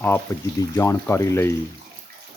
ਆਪ ਜੀ ਦੀ ਜਾਣਕਾਰੀ ਲਈ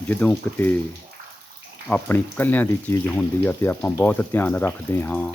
ਜਦੋਂ ਕਿਤੇ ਆਪਣੀ ਕੱਲਿਆਂ ਦੀ ਚੀਜ਼ ਹੁੰਦੀ ਆ ਤੇ ਆਪਾਂ ਬਹੁਤ ਧਿਆਨ ਰੱਖਦੇ ਹਾਂ,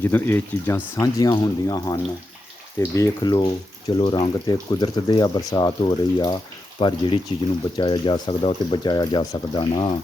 ਜਦੋਂ ਇਹ ਚੀਜ਼ਾਂ ਸਾਂਝੀਆਂ ਹੁੰਦੀਆਂ ਹਨ ਤੇ ਵੇਖ ਲਓ, ਚਲੋ ਰੰਗ ਤੇ ਕੁਦਰਤ ਦੇ ਆ, ਬਰਸਾਤ ਹੋ ਰਹੀ ਆ, ਪਰ ਜਿਹੜੀ ਚੀਜ਼ ਨੂੰ ਬਚਾਇਆ ਜਾ ਸਕਦਾ, ਉਹ ਤੇ ਬਚਾਇਆ ਜਾ ਸਕਦਾ ਨਾ।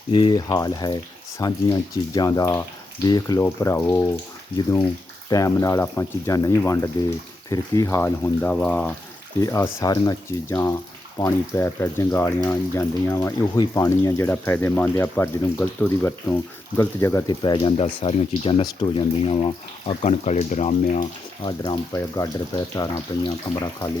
ਇਹ ਹਾਲ ਹੈ ਸਾਂਝੀਆਂ ਚੀਜ਼ਾਂ ਦਾ। ਵੇਖ ਲਓ ਭਰਾਵੋ, ਜਦੋਂ ਟਾਈਮ ਨਾਲ ਆਪਾਂ ਚੀਜ਼ਾਂ ਨਹੀਂ ਵੰਡਦੇ, ਫਿਰ ਕੀ ਹਾਲ ਹੁੰਦਾ ਵਾ? ਤੇ ਆ ਸਾਰੀਆਂ ਚੀਜ਼ਾਂ ਪਾਣੀ ਪੈ ਪੈ ਜੰਗਾਲੀਆਂ ਜਾਂਦੀਆਂ ਵਾ, ਇਹੋ ਹੀ ਪਾਣੀ ਆ ਜਿਹੜਾ ਫਾਇਦੇਮੰਦ ਆ, ਪਰ ਜਦੋਂ ਗਲਤ ਉਹਦੀ ਵਰਤੋਂ ਗਲਤ ਜਗ੍ਹਾ ਤੇ ਪੈ ਜਾਂਦਾ, ਸਾਰੀਆਂ ਚੀਜ਼ਾਂ ਨਸ਼ਟ ਹੋ ਜਾਂਦੀਆਂ ਵਾ। ਆ ਕਣਕ ਵਾਲੇ ਡਰਮ ਆ ਆ ਡਰਮ ਪਏ, ਗਾਡਰ ਪਏ, ਤਾਰਾਂ ਪਈਆਂ, ਕਮਰਾ ਖਾਲੀ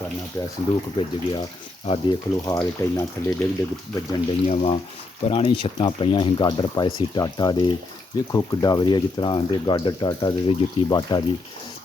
ਕਰਨਾ ਪਿਆ, ਸੰਦੂਕ ਭਿੱਜ ਗਿਆ। ਆ ਦੇਖ ਲਓ, ਹਾਲ ਟੈਲਾਂ ਥੱਲੇ ਡਿੱਗ ਡਿੱਗ ਵੱਜਣ ਡਈਆਂ ਵਾ। ਪੁਰਾਣੀ ਛੱਤਾਂ ਪਈਆਂ ਸੀ, ਗਾਡਰ ਪਾਏ ਸੀ ਟਾਟਾ ਦੇ। ਵੇਖੋ ਕਿੱਡਾ ਵਧੀਆ ਜਿਸ ਤਰ੍ਹਾਂ ਦੇ ਗਾਡਰ ਟਾਟਾ ਦੇ, ਜੁੱਤੀ ਬਾਟਾ ਦੀ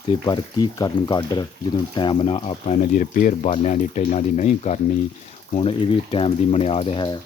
ਤੇ ਪਰ ਕੀ ਕਰਨ ਗਾਡਰ ਜਦੋਂ ਟਾਈਮ ਨਾਲ ਆਪਾਂ ਇਹਨਾਂ ਦੀ ਰਿਪੇਅਰ ਬਾਲਿਆਂ ਦੀ ਟੈਲਾਂ ਦੀ ਨਹੀਂ ਕਰਨੀ, ਹੁਣ ਇਹ ਵੀ ਟਾਈਮ ਦੀ ਮਨਿਆਦ ਹੈ।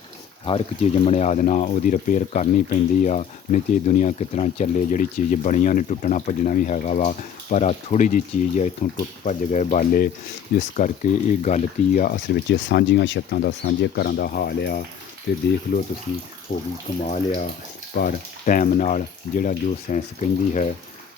ਹਰ ਇੱਕ ਚੀਜ਼ ਮਨਿਆਦ ਨਾਲ ਉਹਦੀ ਰਿਪੇਅਰ ਕਰਨੀ ਪੈਂਦੀ ਆ, ਨਹੀਂ ਤੇ ਇਹ ਦੁਨੀਆ ਕਿਤਨਾ ਚੱਲੇ, ਜਿਹੜੀ ਚੀਜ਼ ਬਣੀਆਂ ਨੇ, ਟੁੱਟਣਾ ਭੱਜਣਾ ਵੀ ਹੈਗਾ ਵਾ, ਪਰ ਆ ਥੋੜੀ ਜੀ ਚੀਜ਼ ਹੈ ਇੱਥੋਂ ਟੁੱਟ ਭੱਜ ਗਏ ਬਾਲੇ। ਇਸ ਕਰਕੇ ਇਹ ਗੱਲ ਕੀ ਆ, ਅਸਲ ਵਿੱਚ ਸਾਂਝੀਆਂ ਛੱਤਾਂ ਦਾ, ਸਾਂਝੇ ਘਰਾਂ ਦਾ ਹਾਲ ਆ, ਤੇ ਦੇਖ ਲਓ ਤੁਸੀਂ, ਉਹ ਵੀ ਕਮਾਲ ਆ। ਪਰ ਟਾਈਮ ਨਾਲ ਜਿਹੜਾ ਜੋ ਸਾਇੰਸ ਕਹਿੰਦੀ ਹੈ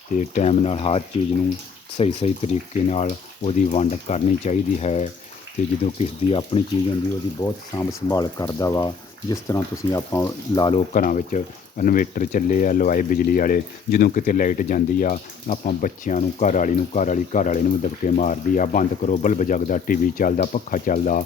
ਅਤੇ ਟਾਈਮ ਨਾਲ ਹਰ ਚੀਜ਼ ਨੂੰ ਸਹੀ ਸਹੀ ਤਰੀਕੇ ਨਾਲ ਉਹਦੀ ਵੰਡ ਕਰਨੀ ਚਾਹੀਦੀ ਹੈ ਅਤੇ ਜਦੋਂ ਕਿਸ ਦੀ ਆਪਣੀ ਚੀਜ਼ ਹੁੰਦੀ, ਉਹਦੀ ਬਹੁਤ ਸਾਂਭ ਸੰਭਾਲ ਕਰਦਾ ਵਾ। ਜਿਸ ਤਰ੍ਹਾਂ ਤੁਸੀਂ ਆਪਾਂ ਲਾ ਲਓ ਘਰਾਂ ਵਿੱਚ ਇਨਵੇਟਰ ਚੱਲੇ ਆ, ਲਵਾਏ ਬਿਜਲੀ ਵਾਲੇ, ਜਦੋਂ ਕਿਤੇ ਲਾਈਟ ਜਾਂਦੀ ਆ, ਆਪਾਂ ਬੱਚਿਆਂ ਨੂੰ, ਘਰ ਵਾਲੀ ਨੂੰ, ਘਰ ਵਾਲੀ, ਘਰ ਵਾਲੇ ਨੂੰ ਦਬਕੇ ਮਾਰਦੀ ਆ, ਬੰਦ ਕਰੋ, ਬਲਬ ਜਗਦਾ, ਟੀਵੀ ਚੱਲਦਾ, ਪੱਖਾ ਚੱਲਦਾ।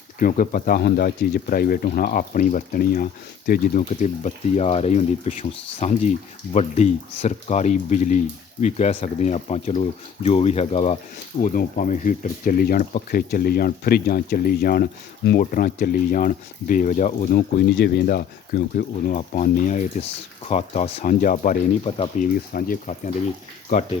ਕਿਉਂਕਿ ਪਤਾ ਹੁੰਦਾ ਚੀਜ਼ ਪ੍ਰਾਈਵੇਟ ਹੋਣਾ ਆਪਣੀ ਵਰਤਣੀ ਆ ਤੇ ਜਦੋਂ ਕਿਤੇ ਬੱਤੀ ਆ ਰਹੀ ਹੁੰਦੀ ਪਿੱਛੋਂ ਸਾਂਝੀ, ਵੱਡੀ ਸਰਕਾਰੀ ਬਿਜਲੀ ਵੀ ਕਹਿ ਸਕਦੇ ਆ ਆਪਾਂ, ਚਲੋ ਜੋ ਵੀ ਹੈਗਾ ਵਾ, ਉਦੋਂ ਭਾਵੇਂ ਹੀਟਰ ਚੱਲੀ ਜਾਣ, ਪੱਖੇ ਚੱਲੀ ਜਾਣ, ਫਰਿੱਜਾਂ ਚੱਲੀ ਜਾਣ, ਮੋਟਰਾਂ ਚੱਲੀ ਜਾਣ ਬੇਵਜਾ ਉਦੋਂ ਕੋਈ ਨਹੀਂ ਜੇ ਵੇਂਦਾ, ਕਿਉਂਕਿ ਉਦੋਂ ਆਪਾਂ ਆਉਂਦੇ ਆ ਇਹ ਤੇ ਸ- ਖਾਤਾ ਸਾਂਝਾ, ਪਰ ਇਹ ਨਹੀਂ ਪਤਾ ਵੀ ਵੀ ਸਾਂਝੇ ਖਾਤਿਆਂ ਦੇ ਵੀ ਘਾਟੇ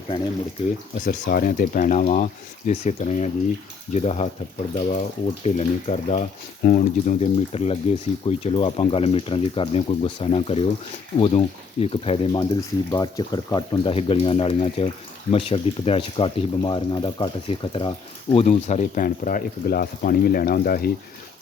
ਪੈਣੇ, ਮੁੜ ਕੇ ਅਸਰ ਸਾਰਿਆਂ ਤੇ ਪੈਣਾ ਵਾ। ਇਸੇ ਤਰ੍ਹਾਂ ਆ ਜੀ ਜਿਹਦਾ ਹੱਥ ਪੜਦਾ ਵਾ, ਉਹ ਢਿੱਲ ਨਹੀਂ ਕਰਦਾ। ਹੁਣ ਜਦੋਂ ਦੇ ਮੀਟਰ ਲੱਗੇ ਸੀ, ਕੋਈ ਚਲੋ ਆਪਾਂ ਗੱਲ ਮੀਟਰਾਂ ਦੀ ਕਰਦੇ ਹਾਂ, ਕੋਈ ਗੁੱਸਾ ਨਾ ਕਰਿਓ। ਉਦੋਂ ਇੱਕ ਫਾਇਦੇਮੰਦ ਸੀ ਬਾਹਰ ਚੱਕਰ ਘੱਟ ਹੁੰਦਾ ਸੀ ਗਲੀਆਂ ਨਾਲੀਆਂ 'ਚ। ਮੱਛਰ ਦੀ ਪਦਾਇਸ਼ ਘੱਟ ਸੀ, ਬਿਮਾਰੀਆਂ ਦਾ ਘੱਟ ਸੀ ਖਤਰਾ। ਉਦੋਂ ਸਾਰੇ ਭੈਣ ਭਰਾ ਇੱਕ ਗਲਾਸ ਪਾਣੀ ਵੀ ਲੈਣਾ ਹੁੰਦਾ ਸੀ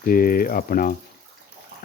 ਤੇ ਆਪਣਾ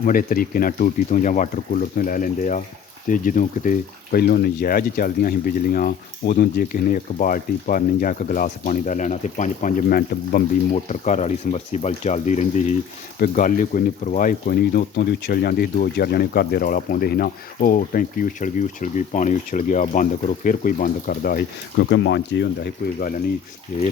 ਬੜੇ ਤਰੀਕੇ ਨਾਲ ਟੂਟੀ ਤੋਂ ਜਾਂ ਵਾਟਰ ਕੂਲਰ ਤੋਂ ਲੈ ਲੈਂਦੇ ਆ। ਤੇ ਜਦੋਂ ਕਿਤੇ ਪਹਿਲੋਂ ਨਜਾਇਜ਼ ਚੱਲਦੀਆਂ ਸੀ ਬਿਜਲੀਆਂ, ਉਦੋਂ ਜੇ ਕਿਸੇ ਨੇ ਇੱਕ ਬਾਲਟੀ ਭਰਨੀ ਜਾਂ ਇੱਕ ਗਲਾਸ ਪਾਣੀ ਦਾ ਲੈਣਾ ਤੇ 5-5 ਮਿੰਟ ਬੰਬੀ ਮੋਟਰ ਘਰ ਵਾਲੀ ਸਮਰਸੀਬਲ ਚੱਲਦੀ ਰਹਿੰਦੀ ਸੀ। ਤੇ ਗੱਲ ਹੀ ਕੋਈ ਨਹੀਂ ਪਰਵਾਹ ਹੀ ਕੋਈ ਨਹੀਂ ਜਦੋਂ ਉੱਤੋਂ ਦੀ ਉਛਲ ਜਾਂਦੀ ਸੀ, ਦੋ ਚਾਰ ਜਣੇ ਘਰ ਦੇ ਰੌਲਾ ਪਾਉਂਦੇ ਸੀ ਨਾ, ਉਹ ਟੈਂਕੀ ਉਛਲ ਗਈ ਉਛਲ ਗਈ, ਪਾਣੀ ਉਛਲ ਗਿਆ, ਬੰਦ ਕਰੋ, ਫਿਰ ਕੋਈ ਬੰਦ ਕਰਦਾ ਸੀ, ਕਿਉਂਕਿ ਮਨ 'ਚ ਇਹ ਹੁੰਦਾ ਸੀ, ਕੋਈ ਗੱਲ ਨਹੀਂ ਇਹ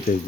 ਤੇ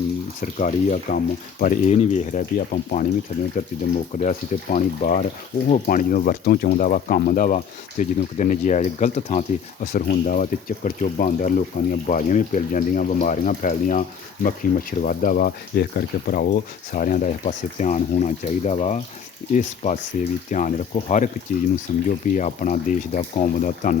ਸਰਕਾਰੀ ਆ ਕੰਮ, ਪਰ ਇਹ ਨਹੀਂ ਵੇਖ ਰਿਹਾ ਵੀ ਆਪਾਂ ਪਾਣੀ ਵੀ ਥੱਲੇ ਧਰਤੀ ਤੇ ਮੁੱਕ ਰਿਹਾ ਸੀ ਤੇ ਪਾਣੀ ਬਾਹਰ, ਉਹ ਪਾਣੀ ਜਦੋਂ ਵਰਤੋਂ ਚ ਆਉਂਦਾ ਵਾ, ਕੰਮ ਦਾ ਵਾ, ਤੇ ਜਦੋਂ ਕਿਤੇ ਨਜਾਇਜ਼ ਗਲਤ ਥਾਂ ਤੇ ਅਸਰ ਹੁੰਦਾ ਵਾ ਤੇ ਚੱਕਰ ਚੋਬਾ ਹੁੰਦਾ, ਲੋਕਾਂ ਦੀਆਂ ਬਾਜ਼ੀਆਂ ਵੀ ਪਿਲ ਜਾਂਦੀਆਂ, ਬਿਮਾਰੀਆਂ ਫੈਲਦੀਆਂ, ਮੱਖੀ ਮੱਛਰ ਵੱਧਦਾ ਵਾ। ਇਸ ਕਰਕੇ ਭਰਾਓ ਸਾਰਿਆਂ ਦਾ ਇਸ ਪਾਸੇ ਧਿਆਨ ਹੋਣਾ ਚਾਹੀਦਾ ਵਾ। ਇਸ ਪਾਸੇ ਵੀ ਧਿਆਨ ਰੱਖੋ, ਹਰ ਇੱਕ ਚੀਜ਼ ਨੂੰ ਸਮਝੋ ਵੀ ਆਪਣਾ ਦੇਸ਼ ਦਾ, ਕੌਮ ਦਾ ਧਨ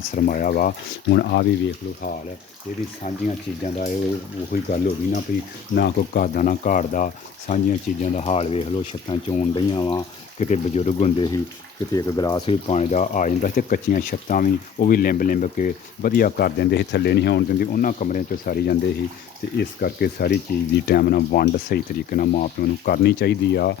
ਸਰਮਾਇਆ ਵਾ। ਹੁਣ ਆ ਵੀ ਵੇਖ ਲਓ ਹਾਲ। ਇਹ ਵੀ ਸਾਂਝੀਆਂ ਚੀਜ਼ਾਂ ਦਾ ਇਹ ਉਹੀ ਗੱਲ ਹੋ ਗਈ ਨਾ ਵੀ ਨਾ ਕੋਈ ਘਰ ਦਾ, ਨਾ ਘਾੜ ਦਾ। ਸਾਂਝੀਆਂ ਚੀਜ਼ਾਂ ਦਾ ਹਾਲ ਵੇਖ ਲਓ, ਛੱਤਾਂ ਚੋਣ ਡਈਆਂ ਵਾ, ਕਿਤੇ ਬਜ਼ੁਰਗ ਹੁੰਦੇ ਸੀ, ਕਿਤੇ ਇੱਕ ਗਲਾਸ ਵੀ ਪਾਣੀ ਦਾ ਆ ਜਾਂਦਾ ਸੀ ਤੇ ਕੱਚੀਆਂ ਛੱਤਾਂ ਵੀ, ਉਹ ਵੀ ਲਿੰਬ ਲਿੰਬ ਕੇ ਵਧੀਆ ਕਰ ਦਿੰਦੇ ਸੀ, ਥੱਲੇ ਨਹੀਂ ਆਉਣ ਦਿੰਦੇ, ਉਹਨਾਂ ਕਮਰਿਆਂ 'ਚ ਸਾਰੀ ਜਾਂਦੇ ਸੀ। ਤੇ ਇਸ ਕਰਕੇ ਸਾਰੀ ਚੀਜ਼ ਦੀ ਟਾਈਮ ਨਾਲ ਵੰਡ ਸਹੀ ਤਰੀਕੇ ਨਾਲ ਮਾਂ ਪਿਓ ਨੂੰ ਕਰਨੀ ਚਾਹੀਦੀ ਆ।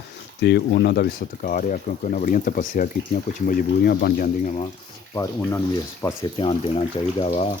ਤੇ ਉਹਨਾਂ ਦਾ ਵੀ ਸਤਿਕਾਰ ਆ, ਕਿਉਂਕਿ ਉਹਨਾਂ ਬੜੀਆਂ ਤਪੱਸਿਆ ਕੀਤੀਆਂ ਕੁਝ ਮਜਬੂਰੀਆਂ ਬਣ ਜਾਂਦੀਆਂ ਵਾ। ਪਰ ਉਹਨਾਂ ਨੂੰ ਵੀ ਇਸ ਪਾਸੇ ਧਿਆਨ ਦੇਣਾ ਚਾਹੀਦਾ ਵਾ।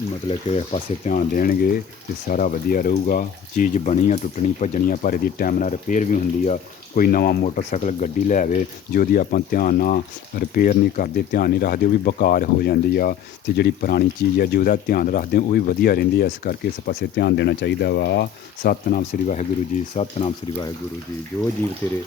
ਮਤਲਬ ਕਿ ਇਸ ਪਾਸੇ ਧਿਆਨ ਦੇਣਗੇ ਤੇ ਸਾਰਾ ਵਧੀਆ ਰਹੂਗਾ। ਚੀਜ਼ ਬਣੀ ਆ ਟੁੱਟਣੀ ਭੱਜਣੀ ਆ ਪਰ ਇਹਦੀ ਟਾਈਮ ਨਾਲ ਰਿਪੇਅਰ ਵੀ ਹੁੰਦੀ ਆ। ਕੋਈ ਨਵਾਂ ਮੋਟਰਸਾਈਕਲ, ਗੱਡੀ ਲੈ ਆਵੇ, ਜੇ ਉਹਦੀ ਆਪਾਂ ਧਿਆਨ ਨਾਲ ਰਿਪੇਅਰ ਨਹੀਂ ਕਰਦੇ, ਧਿਆਨ ਨਹੀਂ ਰੱਖਦੇ, ਉਹ ਵੀ ਬੇਕਾਰ ਹੋ ਜਾਂਦੀ ਆ। ਤੇ ਜਿਹੜੀ ਪੁਰਾਣੀ ਚੀਜ਼ ਆ, ਜੇ ਉਹਦਾ ਧਿਆਨ ਰੱਖਦੇ, ਉਹ ਵੀ ਵਧੀਆ ਰਹਿੰਦੀ ਆ। ਇਸ ਕਰਕੇ ਇਸ ਪਾਸੇ ਧਿਆਨ ਦੇਣਾ ਚਾਹੀਦਾ ਵਾ। ਸਤਨਾਮ ਸ੍ਰੀ ਵਾਹਿਗੁਰੂ ਜੀ, ਸਤਨਾਮ ਸ੍ਰੀ ਵਾਹਿਗੁਰੂ ਜੀ। ਜੋ ਜੀਵ ਤੇਰੇ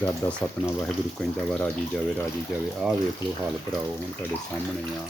ਦਰ ਦਾ ਸਤਨਾਮ ਵਾਹਿਗੁਰੂ ਕਹਿੰਦਾ ਵਾ, ਰਾਜੀ ਜਾਵੇ ਰਾਜੀ ਜਾਵੇ। ਆਹ ਵੇਖ ਲਓ ਹਾਲ ਭਰਾਓ, ਹੁਣ ਤੁਹਾਡੇ ਸਾਹਮਣੇ ਆ।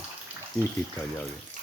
ਕੀ ਕੀਤਾ ਜਾਵੇ?